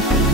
Bye.